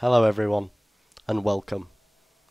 Hello, everyone, and welcome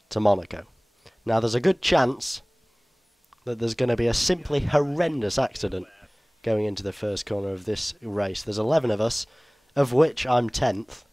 to Monaco. Now, there's a good chance that there's going to be a simply horrendous accident going into the first corner of this race. There's 11 of us, of which I'm 10th,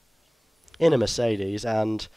in a Mercedes, and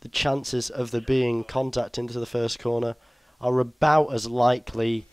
the chances of there being contact into the first corner are about as likely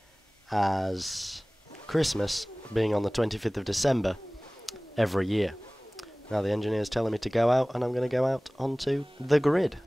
as Christmas being on the 25th of December every year. Now the engineer's telling me to go out, and I'm going to go out onto the grid.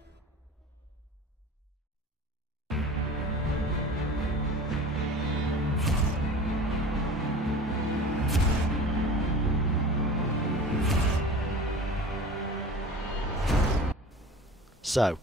So,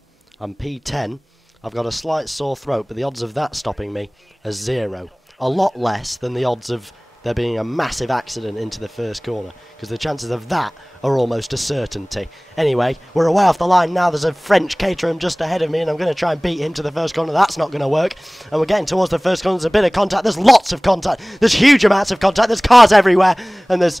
I'm P10. I've got a slight sore throat, but the odds of that stopping me are zero. A lot less than the odds of there being a massive accident into the first corner, because the chances of that are almost a certainty. Anyway, we're away off the line now. There's a French Caterham just ahead of me, and I'm going to try and beat him to the first corner. That's not going to work. And we're getting towards the first corner. There's a bit of contact. There's lots of contact. There's huge amounts of contact. There's cars everywhere, and there's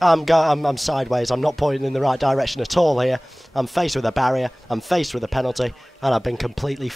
I'm, I'm, I'm sideways. I'm not pointing in the right direction at all here. I'm faced with a barrier. I'm faced with a penalty, and I've been completely.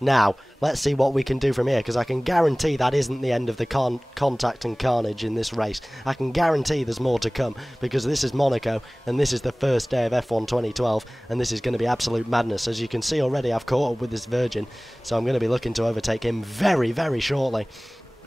Now, let's see what we can do from here, because I can guarantee that isn't the end of the con contact and carnage in this race. I can guarantee there's more to come, because this is Monaco, and this is the first day of F1 2012, and this is going to be absolute madness. As you can see already, I've caught up with this Virgin, so I'm going to be looking to overtake him very, very shortly.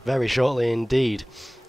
Very shortly indeed.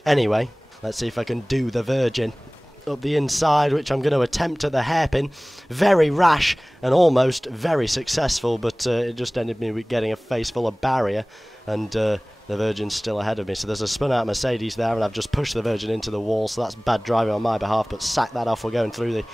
Anyway, let's see if I can do the Virgin up the inside, which I'm going to attempt at the hairpin. Very rash and almost very successful, but uh, it just ended me with getting a face full of barrier, and uh, the Virgin's still ahead of me. So there's a spun out Mercedes there, and I've just pushed the Virgin into the wall. So that's bad driving on my behalf, but sack that off. We're going through the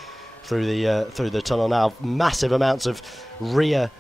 through the uh, through the tunnel now. Massive amounts of rear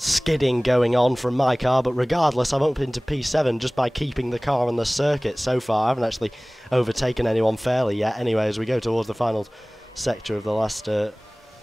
skidding going on from my car, but regardless, I'm up into P7 just by keeping the car on the circuit so far. I haven't actually overtaken anyone fairly yet. Anyway, as we go towards the final sector of the last uh,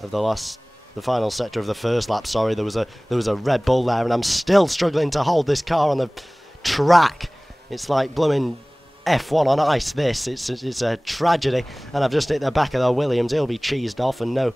of the last the final sector of the first lap, sorry, there was a there was a Red Bull there, and I'm still struggling to hold this car on the track. It's like blooming F1 on ice. This it's it's a tragedy, and I've just hit the back of the Williams. He'll be cheesed off, and no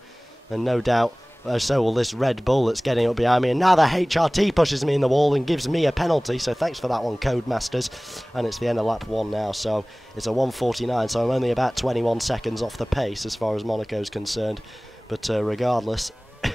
and no doubt uh, so will this Red Bull that's getting up behind me. And now the HRT pushes me in the wall and gives me a penalty. So thanks for that one, Codemasters. And it's the end of lap one now. So it's a 149. So I'm only about 21 seconds off the pace as far as Monaco's concerned. But uh, regardless,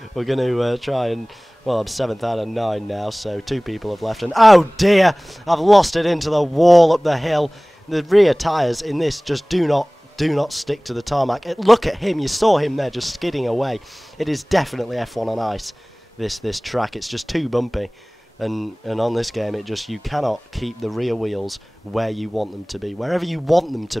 we're going to uh, try and. Well, I'm seventh out of nine now, so two people have left. And oh dear, I've lost it into the wall up the hill. The rear tyres in this just do not do not stick to the tarmac. It, look at him, you saw him there just skidding away. It is definitely F1 on ice, this this track. It's just too bumpy. And and on this game it just you cannot keep the rear wheels where you want them to be. Wherever you want them to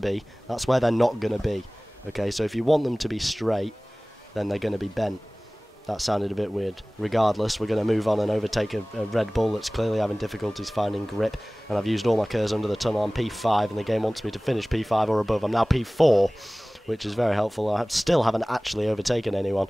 be, that's where they're not going to be. Okay, so if you want them to be straight, then they're going to be bent. That sounded a bit weird. Regardless, we're going to move on and overtake a, a, Red Bull that's clearly having difficulties finding grip. And I've used all my curves under the tunnel on P5, and the game wants me to finish P5 or above. I'm now P4, which is very helpful. I have, still haven't actually overtaken anyone.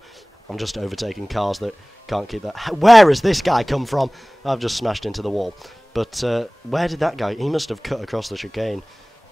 I'm just overtaking cars that can't keep that. Where has this guy come from? I've just smashed into the wall. But uh, where did that guy? He must have cut across the chicane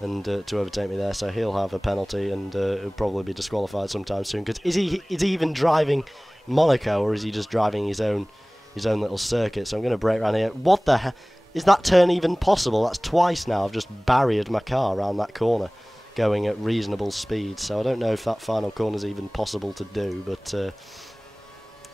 and uh, to overtake me there, so he'll have a penalty and uh, probably be disqualified sometime soon. Because is he is he even driving Monaco, or is he just driving his own his own little circuit? So I'm going to brake around here. What the hell? Is that turn even possible? That's twice now. I've just barriered my car around that corner, going at reasonable speed. So I don't know if that final corner is even possible to do, but uh,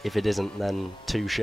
if it isn't, then touche.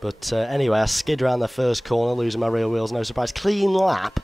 But uh, anyway, I skid around the first corner, losing my rear wheels, no surprise. Clean lap.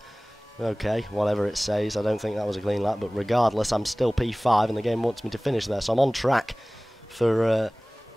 Okay, whatever it says. I don't think that was a clean lap, but regardless, I'm still P5, and the game wants me to finish there, so I'm on track for uh,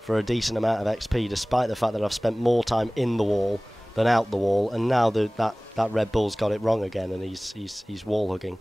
for a decent amount of XP, despite the fact that I've spent more time in the wall than out the wall, and now the, that that Red Bull's got it wrong again, and he's he's he's wall hugging,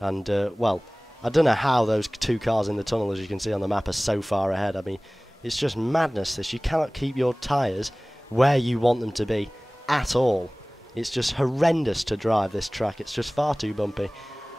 and uh, well, I don't know how those two cars in the tunnel, as you can see on the map, are so far ahead. I mean, it's just madness. This you cannot keep your tyres where you want them to be at all. It's just horrendous to drive this track. It's just far too bumpy,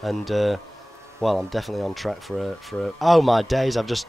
and uh, well, I'm definitely on track for a for a. Oh my days! I've just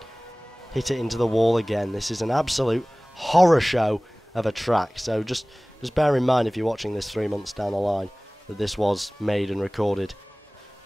hit it into the wall again. This is an absolute horror show of a track. So just just bear in mind if you're watching this three months down the line that this was made and recorded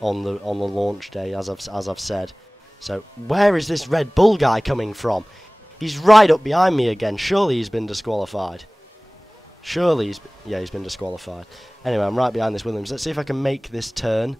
on the on the launch day, as I've as I've said. So where is this Red Bull guy coming from? He's right up behind me again. Surely he's been disqualified. Surely he's... Yeah, he's been disqualified. Anyway, I'm right behind this Williams. Let's see if I can make this turn.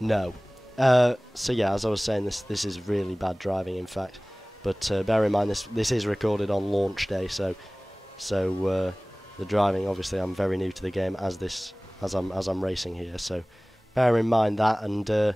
No. Uh, so yeah, as I was saying, this this is really bad driving, in fact. But uh, bear in mind, this this is recorded on launch day, so so uh, the driving, obviously, I'm very new to the game as this as I'm as I'm racing here. So bear in mind that, and uh,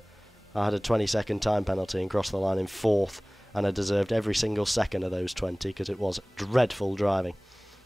I had a 20 second time penalty and crossed the line in fourth, and I deserved every single second of those 20 because it was dreadful driving.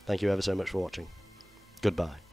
Thank you ever so much for watching. Goodbye.